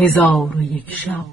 هزار و یک شب.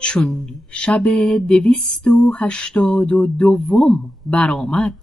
چون شب دویست و هشتاد و دوم برآمد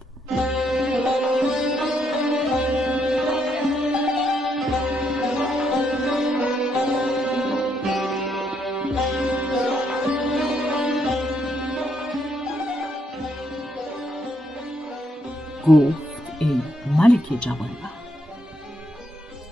گفت ای ملک جوانبخت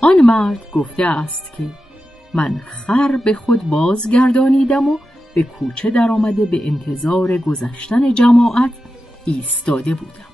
آن مرد گفته است که من خر به خود بازگردانیدم و به کوچه در آمده به انتظار گذشتن جماعت ایستاده بودم.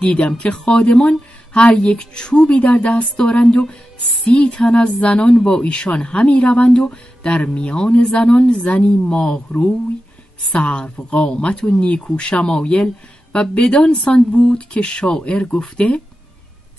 دیدم که خادمان هر یک چوبی در دست دارند و سی تن از زنان با ایشان همی روند و در میان زنان زنی ماهروی سرو قامت و نیکو شمایل و بدان سان بود که شاعر گفته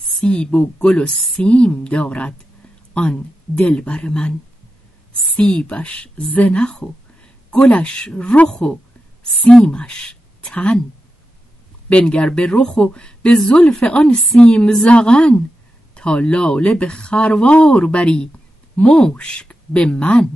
سیب و گل و سیم دارد آن دلبر من. سیبش زنخ و گلش رخ و سیمش تن. بنگر به رخ و به زلف آن سیم زغن تا لاله به خروار بری مشک به من.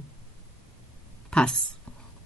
پس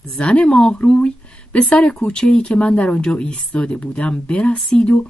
زن ماهروی به سر کوچه ای که من در آنجا ایستاده بودم برسید و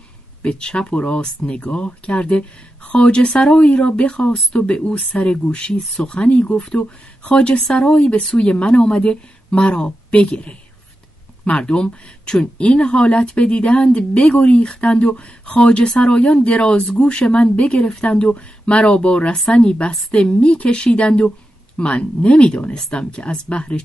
به چپ و راست نگاه کرده خاج سرایی را بخواست و به او سر گوشی سخنی گفت و خاج سرایی به سوی من آمده مرا بگرفت. مردم چون این حالت بدیدند بگریختند و خاج سرایان درازگوش من بگرفتند و مرا با رسنی بسته میکشیدند و من نمی‌دانستم که از بهر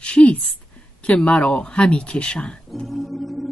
چیست که مرا همی کشند.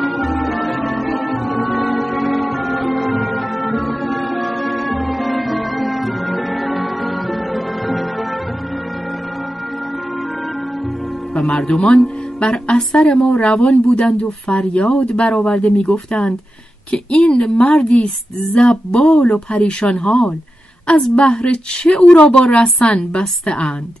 و مردمان بر اثر ما روان بودند و فریاد برآورده می‌گفتند که این مردی است زبال و پریشان حال. از بهر چه او را با رسن بسته اند؟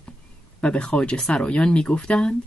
و به خاج سرایان می‌گفتند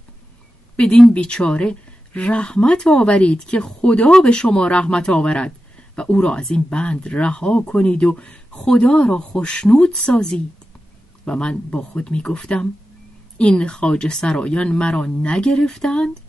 بدین بیچاره رحمت آورید که خدا به شما رحمت آورد و او را از این بند رها کنید و خدا را خشنود سازید. و من با خود می‌گفتم این خاج سرایان مرا نگرفتند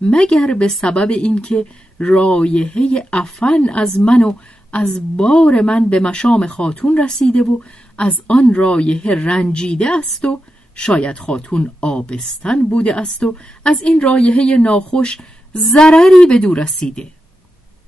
مگر به سبب اینکه رایحه افن از من و از بار من به مشام خاتون رسیده و از آن رایحه رنجیده است و شاید خاتون آبستن بوده است و از این رایحه ناخوش ضرری به دور رسیده.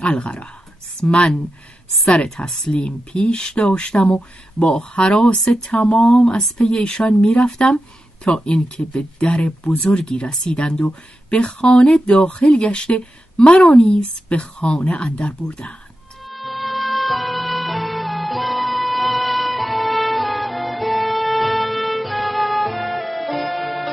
الغرض من سر تسلیم پیش داشتم و با حراس تمام از پی ایشان می‌رفتم. تا اینکه به در بزرگی رسیدند و به خانه داخل گشته مرا نیز به خانه اندر بردند.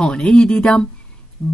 خانه ای دیدم.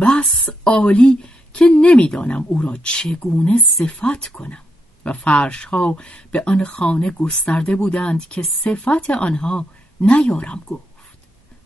بس عالی که نمی‌دانم او را چگونه صفت کنم. و فرش ها به آن خانه گسترده بودند که صفت آنها نیارم گفت.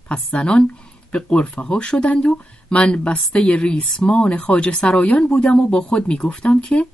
پس زنان به قرفه ها شدند و من بسته ریسمان خاج سرایان بودم و با خود می گفتم که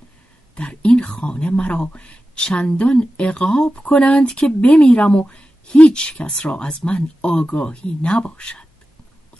در این خانه مرا چندان اقاب کنند که بمیرم و هیچ کس را از من آگاهی نباشد.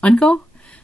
آنگاه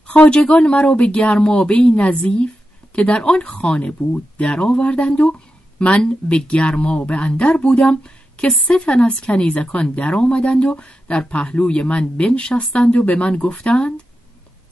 خاجگان مرا به گرمابه نظیف که در آن خانه بود درآوردند و من به گرمابه اندر بودم که سه تن از کنیزکان در آمدند و در پهلوی من بنشستند و به من گفتند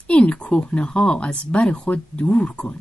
این کهنه ها از بر خود دور کن.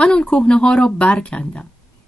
من اون کهنه ها را برکندم.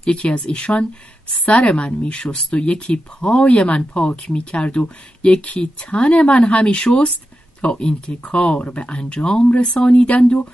یکی از ایشان سر من می شست و یکی پای من پاک می کرد و یکی تن من همی شست تا اینکه کار به انجام رسانیدند و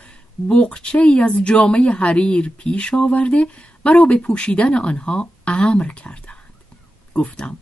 بقچه ای از جامعه حریر پیش آورده مرا به پوشیدن آنها امر کردند. گفتم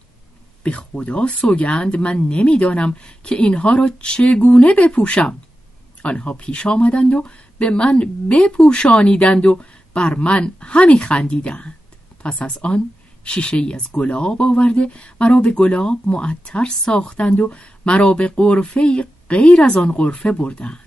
به خدا سوگند من نمی‌دانم که اینها را چگونه بپوشم. آنها پیش آمدند و به من بپوشانیدند و بر من همی خندیدند. پس از آن شیشه ای از گلاب آورده مرا به گلاب معطر ساختند و مرا به قرفه غیر از آن قرفه بردند.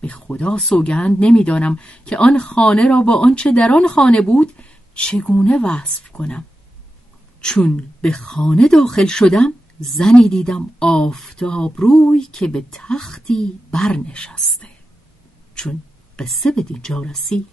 به خدا سوگند نمی‌دانم که آن خانه را با آنچه در آن خانه بود چگونه وصف کنم. چون به خانه داخل شدم زنی دیدم آفتاب روی که به تختی برنشسته. چون قصه به دینجا رسید.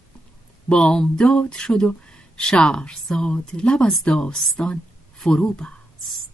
بامداد شد و شهرزاد لب از داستان فرو بست.